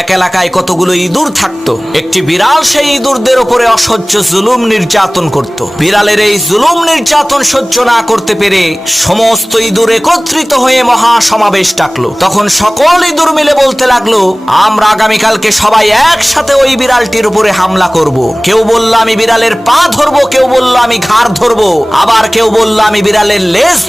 এক এলাকায় কতগুলো ইঁদুর থাকতো? একটি বিড়াল সেই ইঁদুরদের উপরে অসহ্য জুলুম নির্যাতন করত। বিড়ালের এই জুলুম নির্যাতন সহ্য না করতে পেরে সমস্ত ইঁদুর একত্রিত হয়ে মহা সমাবেশ ডাকলো। তখন সকল ইঁদুর মিলে বলতে লাগল, আমরা আগামীকালকে সবাই একসাথে ওই বিড়ালটির উপরে হামলা করব। কেউ বলল, আমি বিড়ালের পা ধরবো। কেউ বলল, আমি ঘাড় ধরবো। আবার কেউ বলল, আমি বিড়ালের লেজ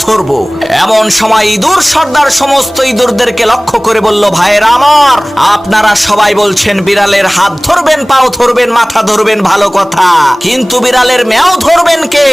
ধরবো। এমন সময় ইঁদুর সর্দার সমস্ত ইঁদুরদেরকে লক্ষ্য করে বলল, ভাইয়েরা আমার, আপনারা সবাই বলছেন, বিড়ালের হাত ধরবেন, পাও ধরবেন, মাথা ধরবেন, ভালো কথা। কিন্তু বিড়ালের মেও ধরবেন কে?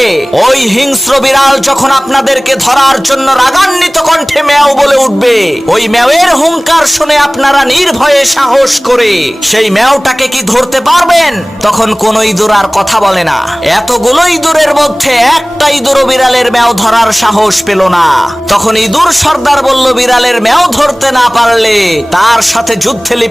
ওই হিংস্র বিড়াল যখন আপনাদেরকে ধরার জন্য রাগান্বিত কণ্ঠে মেও বলে উঠবে, ওই মেয়ের হুঙ্কার শুনে আপনারা নির্ভয়ে সাহস করে সেই মেওটাকে কি ধরতে পারবেন? তখন কোন ইঁদুর আর কথা বলে না। এতগুলো ইঁদুরের মধ্যে একটা ইঁদুরও বিড়ালের মেও ধরার সাহস পেল না। তখন ইঁদুর সর্দার বলল, বিড়ালের মেও ধরতে না পারলে তার সাথে যুদ্ধে লিপ্ত